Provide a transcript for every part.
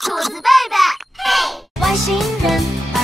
兔子贝贝。嘿。外星人。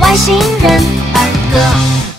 外星人儿歌。